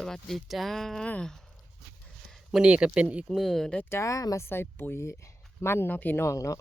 สวัสดีจ้ามื้อนี้ก็เป็นอีกมือเด้อจ้ามาใส่ปุ๋ยมั่นเนาะพี่น้องเนาะ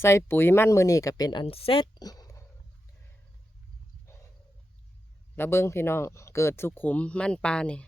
ใส่ปุ๋ยมั่นมื้อนี้ก็เป็นอันเสร็จแล้วเบิ้งพี่น้องเกิดสุขุมมั่นปลานี่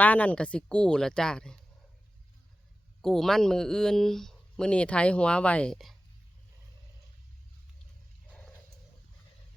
ปลานั่นก็สิกู้แล้วจ้ากู้มั่นมืออื่น มื้อนี้ไทยหัวไว้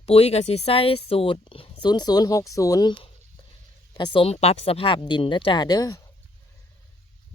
ปุ๋ยก็สิใส่สูตร 0060 ผสมปรับสภาพดินนะจ้าเด้อ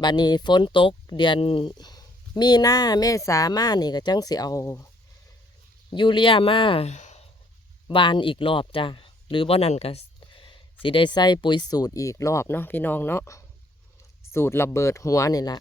บัดนี้ฝนตกเดือนมีหน้าเมษามานี่ก็จังสิเอา ยูเรียมาบานอีกรอบจ้าหรือบ่นั่นก็สิได้ใส่ปุ๋ยสูตรอีกรอบเนาะพี่น้องเนาะสูตรระเบิดหัวนี่ละ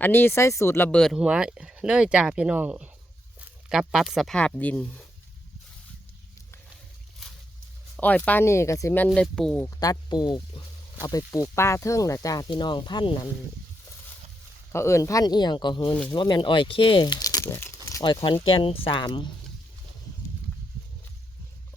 อันนี้ใส่สูตรระเบิดหัวเลยจ้าพี่น้อง กับปรับสภาพดิน อ้อยป้านี่ก็สิแม่นได้ปลูก ตัดปลูก เอาไปปลูกป้าเทิงนะจ้าพี่น้องพันธุ์นั้นเขาเอิ่นพันธุ์เอียงก็เฮือนว่าแม่นอ้อยเคเนี่ยอ้อยขอนแกนสาม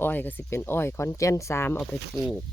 อ้อยก็สิเป็นอ้อยขอนแกนสามเอาไปปลูก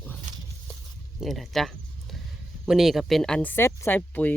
นี่แหละจ้ะมื่อนี้ก็เป็นอันเซ็ตใส่ปุ๋ย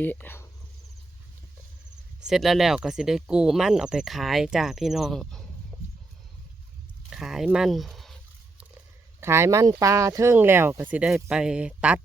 เสร็จแล้วแล้วก็สิได้กูมันเอาไปขายจ้าพี่น้อง ขายมัน ขายมันปลาเทิงแล้วก็สิได้ไปตัด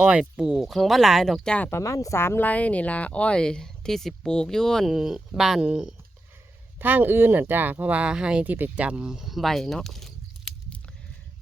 อ้อยปลูกข้างว่าหลายดอกจ้าประมาณสามไร่นี่ละอ้อยที่สิปลูกย้วนบ้านทางอื่นน่ะจ้าเพราะว่าให้ที่ไปจำใบเนาะ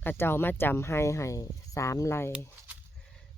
กระเจ้ามาจำให้ให้สามไร่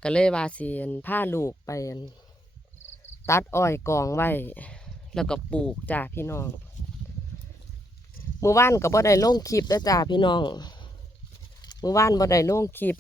ก็เลยว่าเสียนผ้าลูกไปอัน ตัดอ้อยกองไว้ แล้วก็ปลูกจ้าพี่น้องมือว่านก็บ่ได้ลงคลิปแล้วจ้าพี่น้องมือว่านบ่ได้ลงคลิป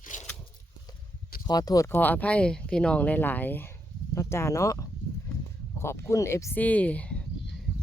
ขอโทษขออภัยพี่น้องหลายๆนะจ้าเนาะขอบคุณเอฟซี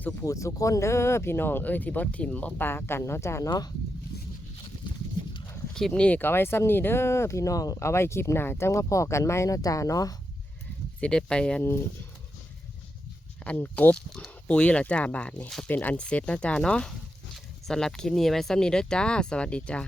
สุผูดสุคนเด้อพี่น้องเอ้ยที่บ่ถิ่มบ่ปากันเนาะจ้าเนาะคลิปนี้ก็เอาไว้ซ้ำนี้เด้อพี่น้องเอาไว้คลิปหน้าจังว่าพอกันไหมเนาะจ้าเนาะสิได้ไปอัน อันกบปุ๋ยเหรอจ้าบาทนี่ก็เป็นอันเซ็ตนะจ้าเนาะสำหรับคลิปนี้ไว้ซ้ำนี้เด้อจ้า สวัสดีจ้า